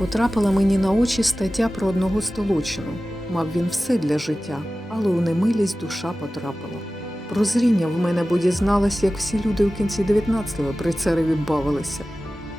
Потрапила мені на очі стаття про одного столочину. Мав він все для життя, але у немилість душа потрапила. Прозріння в мене, бо дізналась, як всі люди у кінці 19-го при цареві бавилися.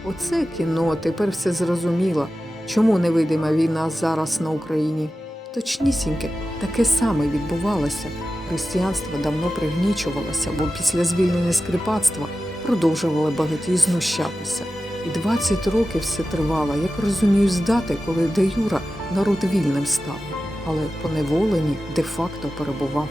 Оце кіно тепер все зрозуміло, чому невидима війна зараз на Україні. Точнісіньке, таке саме відбувалося. Християнство давно пригнічувалося, бо після звільнення скрипацтва продовжували багаті знущатися. І 20 років все тривало, як розумію, здати, коли де Юра народ вільним став, але поневолені де-факто перебував.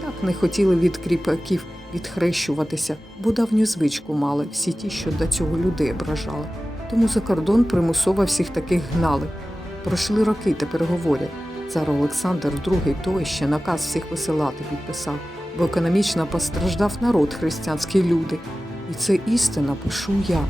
Так не хотіли від кріпаків відхрещуватися, бо давню звичку мали всі ті, що до цього людей ображали. Тому за кордон примусово всіх таких гнали. Пройшли роки, тепер говорять. Цар Олександр II той ще наказ всіх висилати підписав, бо економічно постраждав народ християнські люди. І це істина, пишу я.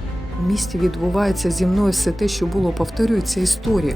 Місті відбувається зі мною все те, що було, повторюється історія.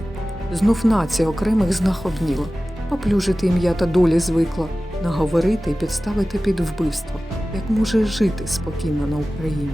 Знов нація окремих знахобніла, поплюжити ім'я та долі звикла, наговорити і підставити під вбивство, як може жити спокійно на Україні.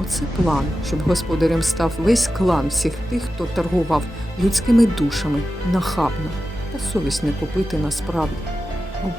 Оце план, щоб господарем став весь клан всіх тих, хто торгував людськими душами нахабно та совість не купити насправді.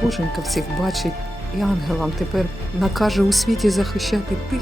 Боженька всіх бачить і ангелам тепер накаже у світі захищати тих,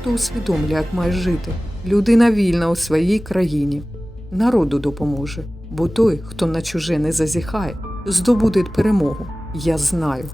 хто усвідомлює, як має жити. Людина вільна у своїй країні. Народу допоможе, бо той, хто на чуже не зазіхає, здобуде перемогу. Я знаю.